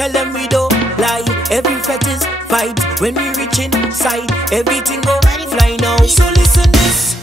Tell them we don't lie. Every fetish fight when we reach inside. Everything go fly now. So listen this.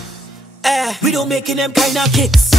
Eh, we don't making them kind of kicks.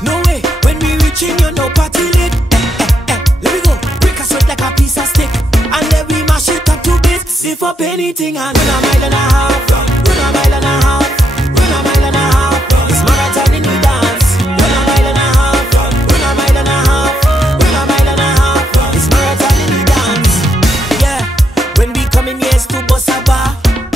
No way. When we reaching, you know party lit. Eh, eh, eh. Let me go. Break a sweat like a piece of stick. And then we mash it up to bits. If up anything and run a mile and a half. Run a mile and a half.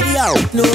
The out. No,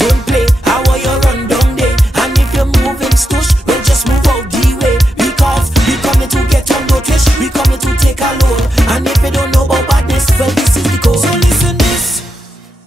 don't play. How are you run down there? And if you're moving stush, well just move out the way. Because we coming to get on no twist. We coming to take a load. And if you don't know about badness, well this is the code. So listen this.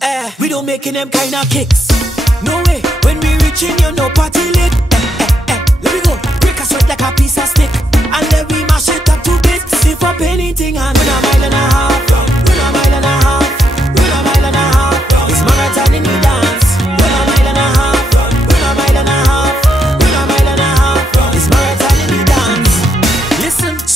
Eh, we don't making them kind of kicks. No way. When we reaching, you no party lit. Eh, eh, eh. Let me go. Break a sweat like a piece of stick. And then we mash it up to bits. If up anything and a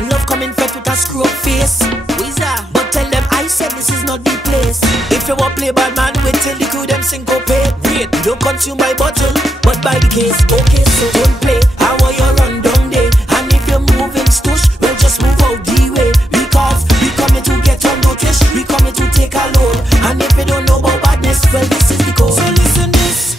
Man love coming fed with a screw up face. Wizard, but tell them I said this is not the place. If you want play bad man, wait till the crew them syncopate. Wait, don't consume my bottle, but by the case. Okay, so don't play. How are you run down there? And if you're moving stush, well just move out the way. Because we coming to get on notice. We coming to take a load. And if you don't know about badness, well this is the code. So listen this.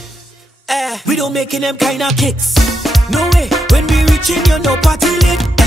Eh, we don't making them kind of kicks. No way. When we reaching, you know party lit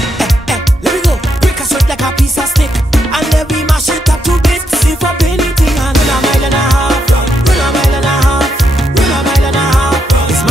we go. Break like a piece of stick. And then we mash it up to bits. If anything, run a mile and a half. Run a mile and a half. Run a mile and a half. It's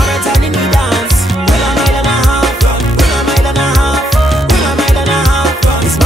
dance. Run a mile and a half. Run a mile and a half. Run a mile and a half. It's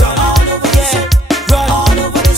Run all over the. Run all over the.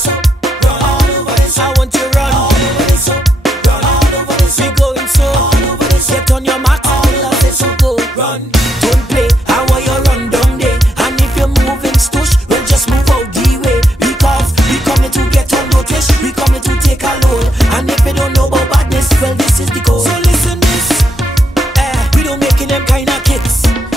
Run all over the. I want you run all over the. Run all over the. We going so. Get on your mark. Go run you're moving slow.